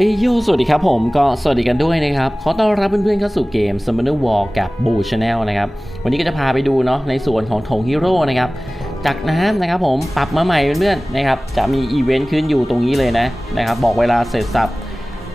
เอยโยสวัสดีครับผมก็สวัสดีกันด้วยนะครับ ขอต้อนรับเพื่อนๆเข้าสู่เกม Summoner War กับ Boo Channel นะครับ วันนี้ก็จะพาไปดูเนาะในส่วนของถงฮีโร่นะครับ จากน้ำนะครับผมปรับมาใหม่เพื่อนๆนะครับ จะมีอีเวนต์ขึ้นอยู่ตรงนี้เลยนะนะครับ บอกเวลาเสร็จสับ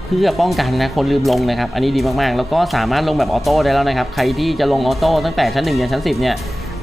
เพื่อป้องกันนะคนลืมลงนะครับ อันนี้ดีมากๆ แล้วก็สามารถลงแบบออโต้ได้แล้วนะครับ ใครที่จะลงออโต้ตั้งแต่ชั้น1ยันชั้น10เนี่ย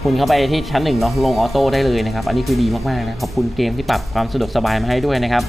คุณเข้าไปที่ชั้น1เนาะลงออโต้ได้เลยนะครับ อันนี้คือดีมากๆนะขอบคุณเกมที่ปรับความสะดวกสบายมาให้ด้วยนะครับ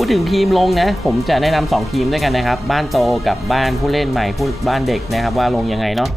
พูดถึงทีมลงนะ ผมจะแนะนำสองทีมด้วยกันนะครับ บ้านโตกับบ้านผู้เล่นใหม่ผู้บ้านเด็กนะครับ ว่าลงยังไงเนาะ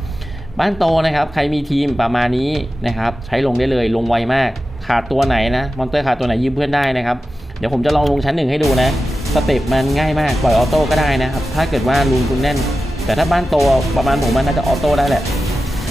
บ้านโตนะครับ ใครมีทีมประมาณนี้นะครับ ใช้ลงได้เลยลงไวมาก ขาดตัวไหนนะมอนเตอร์ขาดตัวไหนยืมเพื่อนได้นะครับ เดี๋ยวผมจะลองลงชั้นหนึ่งให้ดูนะสเต็ปมันง่ายมากปล่อยออโต้ก็ได้นะครับถ้าเกิดว่าลุงคุณแน่น แต่ถ้าบ้านโตประมาณผมมันน่าจะออโต้ได้แหละ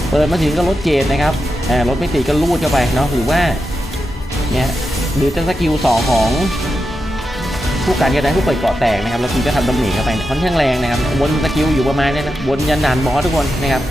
เปิดมาถึงก็ลดเกรดนะครับอ่ารถไม่ติดก็ลูดเข้าไปเนาะหรือว่าเนี่ยหรือจะสกิลสองของ ผู้การก็ได้ผู้เปิดเกาะแตกนะครับแล้วคุณก็ทำดาเมจเข้าไปค่อนข้างแรงนะครับวนสกิลอยู่ประมาณนี้นะวนยันด่านบอสทุกคนนะครับ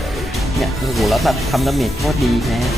เนี่ยโอ้โหแล้วแบบทำดาเมจโคตรดีนะฮะ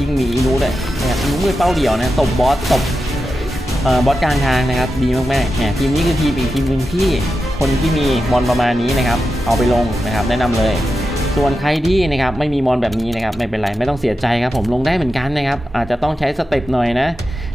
ยิ่งมีอีนูด้วยนะครับอีนูมือเป้าเดี่ยวนะตบบอสตบเออบอสกลางทางนะครับดีมากๆเนี่ยทีมนี้คือทีมอีกทีมหนึ่งที่คนที่มีมอนประมาณนี้นะครับเอาไปลงนะครับแนะนำเลย ส่วนใครที่นะครับไม่มีมอนแบบนี้นะครับไม่เป็นไรไม่ต้องเสียใจครับผมลงได้เหมือนกันนะครับอาจจะต้องใช้สเต็ปหน่อยนะ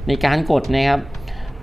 ในการกดนะครับ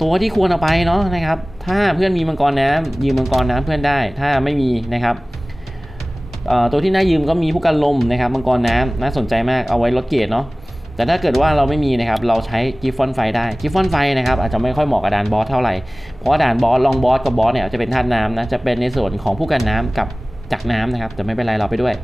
ตัวที่ควรเอาไปเนาะนะครับ ถ้าเพื่อนมีมังกรน้ำยืมมังกรน้ำเพื่อนได้ ถ้าไม่มีนะครับตัวที่น่ายืมก็มีผู้กันลมนะครับมังกรน้ำน่าสนใจมากเอาไว้ลดเกรดเนาะแต่ถ้าเกิดว่าเราไม่มีนะครับเราใช้กิฟฟอนไฟได้กิฟฟอนไฟนะครับอาจจะไม่ค่อยเหมาะกับด่านบอสเท่าไหร่เพราะว่าด่านบอสลองบอสกับบอสเนี่ยจะเป็นธาตุน้ำนะจะเป็นในส่วนของผู้กันน้ำกับจักน้ำนะครับแต่ไม่เป็นไรเราไปด้วย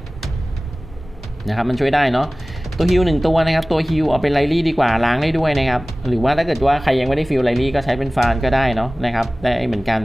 นะครับมันช่วยได้เนาะตัวฮิวหนึ่งตัวนะครับตัวฮิวเอาเป็นไลลี่ดีกว่าล้างได้ด้วยนะครับหรือว่าถ้าเกิดว่าใครยังไม่ได้ฟิลไลลี่ก็ใช้เป็นฟานก็ได้เนาะนะครับได้เหมือนกัน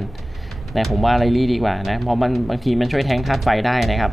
แต่ผมว่าไลลี่ดีกว่านะเพราะมันบางทีมันช่วยแทงธาตุไฟได้นะครับ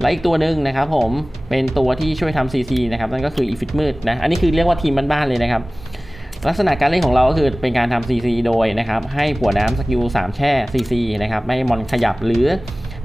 และอีกตัวหนึ่งนะครับผมเป็นตัวที่ช่วยทำซีซีนะครับนั่นก็คืออีฟิตมืดนะอันนี้คือเรียกว่าทีมบ้านๆเลยนะครับลักษณะการเล่นของเราก็คือเป็นการทำ CC โดยนะครับให้ผัวน้ำสกิล3 แช่ CC นะครับไม่ให้มอนขยับหรือ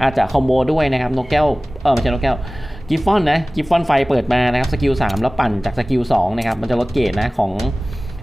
อาจจะคอมโบด้วยนะครับนกแก้วเออไม่ใช่นกแก้ว กิฟฟอนนะกิฟฟอนไฟเปิดมานะครับสกิล3แล้วปั่นจากสกิล2นะครับมันจะลดเกรดนะของ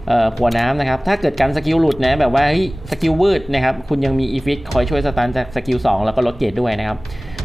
เอ่อผัวน้ำนะครับถ้าเกิดการสกิลหลุดนะแบบว่าสกิลวืดนะครับคุณยังมีอีฟิตคอยช่วยสตันจากสกิล2แล้วก็ลดเกรดด้วยนะครับ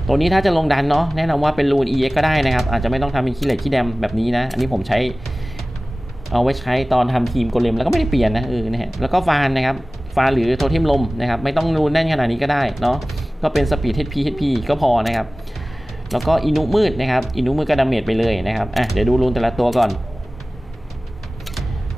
ตัวนี้ถ้าจะลงดันเนาะแนะนำว่าเป็นรูน EX ก็ได้นะครับ อาจจะไม่ต้องทำเป็นขี้เหล็กขี้แดมแบบนี้นะ อันนี้ผมใช้เอาไว้ใช้ตอนทำทีมโกเลมแล้วก็ไม่ได้เปลี่ยนนะเออนะฮะแล้วก็ฟานนะครับฟานหรือโทเทมลมนะครับไม่ต้องรูนแน่นขนาดนี้ก็ได้เนาะก็เป็นสปีด HP HP ก็พอนะครับ แล้วก็อินุมืดนะครับอินุมืดก็ดาเมจไปเลยนะครับอะเดี๋ยวดูรูนแต่ละตัวก่อน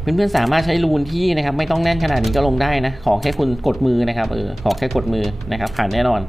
เพื่อนๆสามารถใช้รูนที่นะครับไม่ต้องแน่นขนาดนี้ก็ลงได้นะ ขอแค่คุณกดมือนะครับเออขอแค่กดมือนะครับผ่านแน่นอน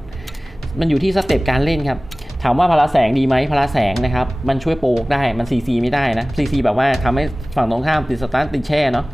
มันอยู่ที่สเต็ปการเล่นครับถามว่าพลาแสงดีไหมพลาแสงนะครับมันช่วยโปรกได้มันซีซีไม่ได้นะซีซีแบบว่าทำให้ฝั่งตรงข้ามติดสตาร์ติดแช่เนาะ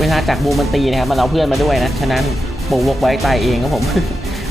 เวลาจากบูมันตีนะครับมันเอาเพื่อนมาด้วยนะ ฉะนั้นโปรวกไว้ตายเองครับผม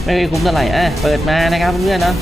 ไม่เคยคุ้มเท่าไหร่อะเปิดมานะครับเพื่อนเนาะ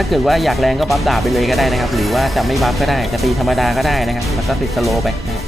ถ้าเกิดว่าอยากแรงก็ปั๊มดาบไปเลยก็ได้นะครับ หรือว่าจะไม่บัฟก็ได้ จะตีธรรมดาก็ได้นะครับ แล้วก็ติดสโลไปนะครับ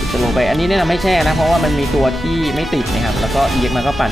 ติดสโลไป อันนี้แนะนำไม่แช่นะ เพราะว่ามันมีตัวที่ไม่ติดนะครับ แล้วก็เอ็กมาก็ปั่น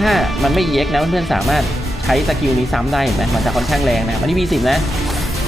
ถ้ามันไม่เอ็กนะเพื่อนๆสามารถใช้สกิลนี้ซ้ำได้เห็นไหมมันจะค่อนข้างแรงนะครับ อันนี้ V10 นะ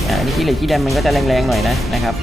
อ่าอันนี้ที่เหล็กที่แดมมันก็จะแรงๆหน่อยนะนะครับ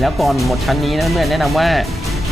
แล้วก่อนหมดชั้นนี้นะเพื่อนๆแนะนำว่า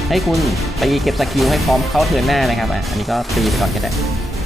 ให้คุณไปเก็บสกิลให้พร้อมเข้าเทิร์นหน้านะครับ อะ อันนี้ก็ตีไปก่อนก็ได้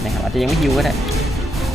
นะครับอาจจะยังไม่ฮิวก็ได้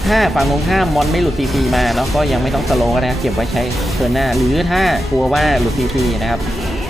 ถ้าฝั่งตรงข้ามมอนไม่หลุดซีซีมาแล้วก็ยังไม่ต้องสโลว์ก็ได้เก็บไว้ใช้เทิร์นหน้า หรือถ้ากลัวว่าหลุดซีซีนะครับ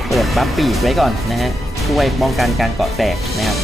เปิดบัฟปีกไว้ก่อนนะฮะช่วยป้องกันการเกาะแตกนะครับ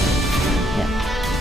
เนี่ย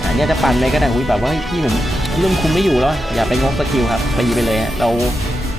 อันนี้จะปั่นเลยก็ได้อุ้ยแบบว่าพี่ผมเริ่มคุมไม่อยู่แล้วอย่าไปงกสกิลครับตีไปเลยเรา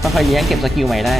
ค่อยๆเลี้ยงเก็บสกิลใหม่ได้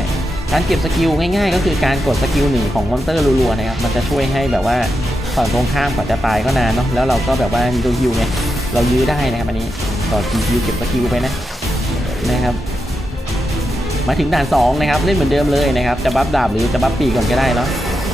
การเก็บสกิลง่ายๆ ก็คือการกดสกิลหนึ่งของมอนเตอร์รัวๆนะครับมันจะช่วยให้แบบว่า ฝั่งตรงข้ามกว่าจะตายก็นานเนาะแล้วเราก็แบบว่ามีตัวฮิวไงเรายื้อได้นะครับอันนี้ต่อทีฮิวเก็บสกิลไปนะนะครับมาถึงด่าน2นะครับเล่นเหมือนเดิมเลยนะครับจะบัฟดาบหรือจะบัฟปีก่อนก็ได้เนาะ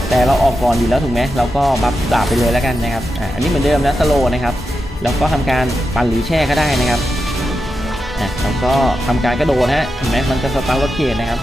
แต่เราออกก่อนอยู่แล้วถูกไหมเราก็บัฟดาบไปเลยแล้วกันนะครับอะอันนี้เหมือนเดิมนะสโลนะครับแล้วก็ทำการปั่นหรือแช่ก็ได้นะครับอะแล้วก็ทำการกระโดดฮะเห็นไหมมันจะสตาร์ทรถเกียร์นะครับ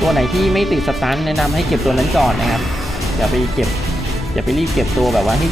ตัวไหนที่ไม่ติดสตันแนะนำให้เก็บตัวนั้นก่อนนะครับอย่าไปเก็บ อย่าไปรีบเก็บตัวแบบว่าที่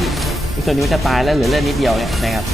ตัวนี้มันจะตายแล้วเหลือเลือดนิดเดียวเนี่ยนะครับ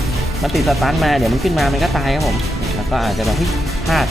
มันติดสตันมาเดี๋ยวมันขึ้นมามันก็ตายครับผม แล้วก็อาจจะแบบเฮ้ยพลาด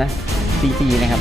นะซีซีนะครับ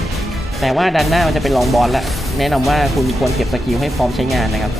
แต่ว่าดันหน้ามันจะเป็นลองบอลละแนะนำว่าคุณควรเก็บสกิลให้พร้อมใช้งานนะครับ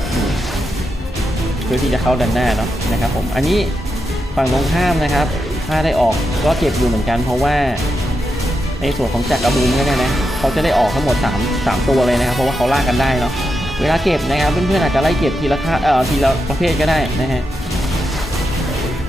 เพื่อที่จะเข้าดันหน้าเนาะนะครับ ผมอันนี้ฝั่งตรงข้ามนะครับถ้าได้ออกก็เจ็บอยู่เหมือนกันเพราะว่าในส่วนของจักรบูมเนี่ยนะเขาจะได้ออกทั้งหมด 3 3 ตัวเลยนะครับ เพราะว่าเขาลากกันได้เนาะ เวลาเก็บนะครับเพื่อนๆอาจจะไล่เก็บทีละค่าเอ่อทีละประเภทก็ได้นะฮะ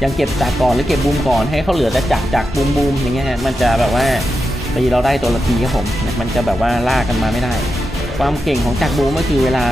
ยังเก็บจากก่อนหรือเก็บบูมก่อนให้เขาเหลือแต่จักจากบูมบูมอย่างเงี้ยฮะมันจะแบบว่าตีเราได้ตัวละทีครับผมมันจะแบบว่าลากกันมาไม่ได้ ความเก่งของจักรบูมก็คือเวลา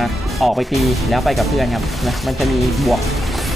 ออกไปตีแล้วไปกับเพื่อนครับนะมันจะมีบวก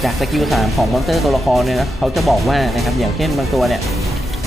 จากสกิล3ของมอนสเตอร์ตัวละครเนี่ยนะเขาจะบอกว่านะครับอย่างเช่นบางตัวเนี่ย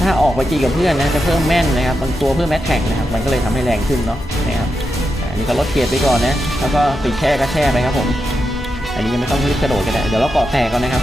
ถ้าออกไปตีกับเพื่อนนะจะเพิ่มแม่นนะครับบางตัวเพิ่มแมทแท็กนะครับมันก็เลยทำให้แรงขึ้นเนาะนะครับ อันนี้ก็ลดเกียร์ไปก่อนนะ แล้วก็ติดแช่ก็แช่ไปครับผม อันนี้ยังไม่ต้องรีบกระโดดก็ได้เดี๋ยวเราเกาะแตกก่อนนะครับ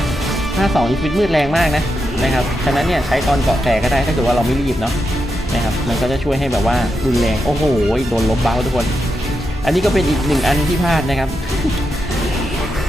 ถ้า2อีฟิตมืดแรงมากนะนะครับ ฉะนั้นเนี่ยใช้ตอนเกาะแตกก็ได้ถ้าเกิดว่าเราไม่รีบเนาะนะครับ มันก็จะช่วยให้แบบว่ารุนแรง โอ้โห โดนลบเบ้าทุกคน อันนี้ก็เป็นอีกหนึ่งอันที่พลาดนะครับ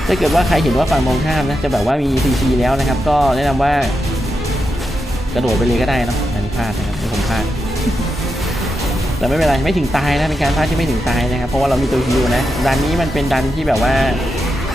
ถ้าเกิดว่าใครเห็นว่าฝั่งมองข้ามนะจะแบบว่ามีซีซีแล้วนะครับ ก็แนะนำว่ากระโดดไปเลยก็ได้เนอะอันนี้พลาดนะครับผมพลาด แต่ไม่เป็นไรไม่ถึงตายนะเป็นการพลาดที่ไม่ถึงตายนะครับเพราะว่าเรามีตัวฮิวนะดันนี้มันเป็นดันที่แบบว่า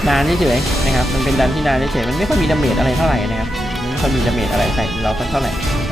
นานเฉยๆนะครับมันเป็นดันที่นานเฉยๆมันไม่ค่อยมีดาเมจอะไรเท่าไหร่นะครับไม่ค่อยมีดาเมจอะไรใส่เราเท่าไหร่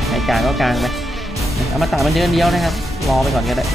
ในกลางก็กลางไปเอามาตามันเดือนเดียวนะครับ รอไปก่อนก็ได้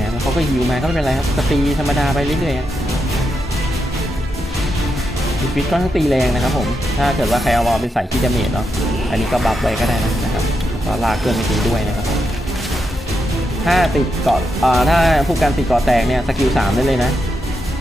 นะเขาก็ฮิวมาก็ไม่เป็นไรครับตีธรรมดาไปเรื่อยๆดีฟิตก็ต้องตีแรงนะครับผมถ้าเกิดว่าใครเอามาเป็นใส่ที่ดาเมจเนาะอันนี้ก็บัฟไว้ก็ได้นะ ก็ลากเกินไปตีด้วยนะครับผมถ้าติดเกาะถ้าผู้การติดเกาะแตกเนี่ยสกิลสามได้เลยนะ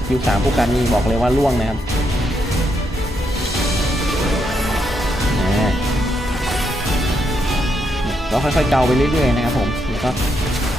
สกิลสามผู้การนี่บอกเลยว่าล่วงนะครับเราค่อยๆเกาไปเรื่อยๆนะครับผมแล้วก็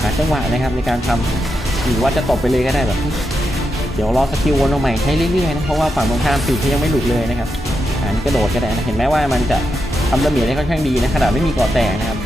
หาจังหวะนะครับในการทำหรือว่าจะตบไปเลยก็ได้แบบ เดี๋ยวรอสกิลวนเอาใหม่ใช้เรื่อยๆนะเพราะว่าฝั่งตรงข้ามปีกเขายังไม่หลุดเลยนะครับอันนี้กระโดดก็ได้นะเห็นไหมว่ามันจะ ทำดาเมจได้ค่อนข้างดีนะขนาดไม่มีก่อแตกนะครับ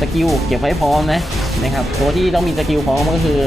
สกิลเก็บไว้พร้อมนะนะครับ ตัวที่ต้องมีสกิลพร้อมก็คือ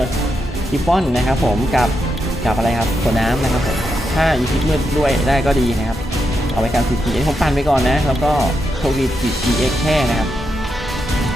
กิฟฟอนนะครับ ผมกับกับอะไรครับขวดน้ำนะครับผมถ้าอีพิทมืดด้วยได้ก็ดีนะครับ เอาไว้การสีสีผมปั่นไปก่อนนะ แล้วก็โชวีจีจีเอ็กแค่นะครับ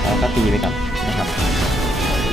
แล้วก็ตีไปก่อนนะครับ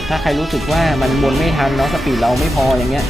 ถ้าใครรู้สึกว่ามันบนไม่ทันเนาะสปีดเราไม่พออย่างเงี้ย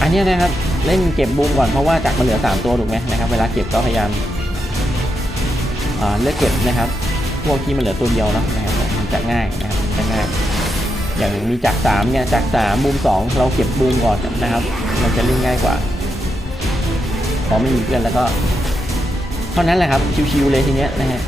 อันนี้นะครับเล่นเก็บบูมก่อนเพราะว่าจากมันเหลือ 3 ตัวถูกไหมนะครับ เวลาเก็บก็พยายาม เลือกเก็บนะครับ พวกที่มันเหลือตัวเดียวนะนะครับมันจะง่ายนะครับจะง่าย อย่างมีจาก3เนี่ยจาก3บูม2 เราเก็บบูมก่อนนะครับ มันจะเล่นง่ายกว่าพอไม่มีเพื่อนแล้วก็เท่านั้นแหละครับชิวๆเลยทีเนี้ยนะฮะ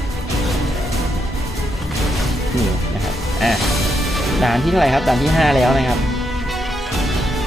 นี่นะครับอะด่านที่เท่าไหร่ครับด่านที่ 5 แล้วนะครับ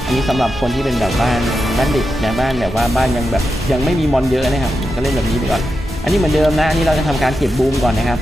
อันนี้สำหรับคนที่เป็นแบบบ้านบ้านเด็กนะบ้านแบบว่าบ้านยังแบบยังไม่มีมอนเยอะนะครับ ก็เล่นแบบนี้ไปก่อน อันนี้เหมือนเดิมนะอันนี้เราจะทำการเก็บบูมก่อนนะครับ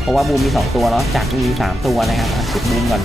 เพราะว่าบูมมี 2 ตัวเนาะจากมี 3 ตัวนะครับเก็บบูมก่อน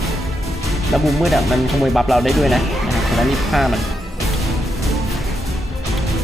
แล้วบูมมืดอะมันขโมยบัฟเราได้ด้วยนะนะครับฉะนั้นรีบฆ่ามัน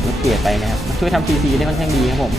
ลดเกลียดไปนะครับ ช่วยทำซีซีได้ค่อนข้างดีครับผม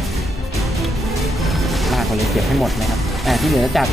ลากไปเลยเก็บให้หมดนะครับอ่าที่เหลือจาก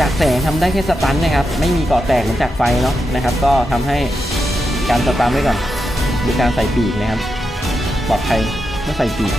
จากแสงทำได้แค่สตันนะครับ ไม่มีเกาะแตกเหมือนจากไฟเนาะนะครับ ก็ทำให้การสตันไว้ก่อนโดยการใส่ปีกนะครับ ปลอดภัยเมื่อใส่ปีก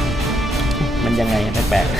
มันยังไงแปลกๆ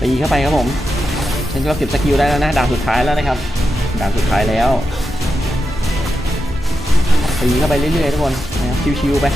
ตีเข้าไปครับผมฉันก็เก็บสกิลได้แล้วนะด่านสุดท้ายแล้วนะครับด่านสุดท้ายแล้วตีเข้าไปเรื่อยๆทุกคนนะครับชิวๆไป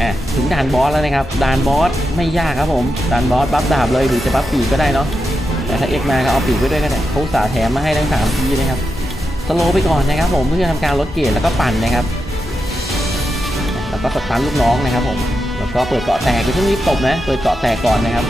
อะถึงด่านบอสแล้วนะครับด่านบอสไม่ยากครับผมด่านบอสบัฟดาบเลยหรือจะบัฟปีกก็ได้เนาะแต่ถ้าเอ็กมาก็เอาปีกไว้ด้วยก็ได้เขาสาแถมมาให้ทั้งสามทีนะครับสโลว์ไปก่อนนะครับผมเพื่อทำการลดเกรดแล้วก็ปั่นนะครับแล้วก็สตันลูกน้องนะครับผม แล้วก็เปิดเกาะแตกไปช่วงนี้ตบนะ เปิดเกาะแตกก่อนนะครับ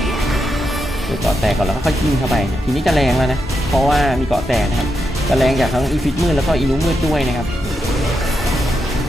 เปิดเกาะแตกก่อนแล้วก็ค่อยยิงเข้าไปทีนี้จะแรงแล้วนะ เพราะว่ามีเกาะแตกนะครับ จะแรงจากทั้งอีฟิตมืดแล้วก็อีนุมืดด้วยนะครับ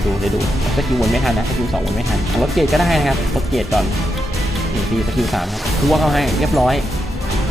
ดูเดี๋ยวดูสกิลวนไม่ทันนะสกิลสองวนไม่ทันเอาลดเกรดก็ได้นะครับลดเกรดก่อนนี่ตีสกิลสามครับทั่วเข้าให้เรียบร้อย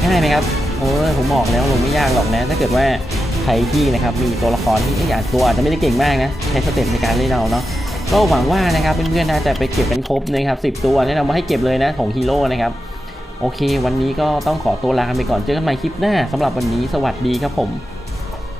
ง่ายไหมครับเออผมบอกแล้วลงไม่ยากหรอกนะ ถ้าเกิดว่าใครที่นะครับมีตัวละครที่อยอาจตัวอาจจะไม่ได้เก่งมากนะใช้สเต็ปในการเล่นเอาเนาะ ก็หวังว่านะครับเพื่อนๆน่าจะไปเก็บกันครบนะครับสิบตัวแนะนำว่าให้เก็บเลยนะของฮีโร่นะครับโอเค วันนี้ก็ต้องขอตัวลากันไปก่อนเจอกันใหม่คลิปหน้าสำหรับวันนี้สวัสดีครับผม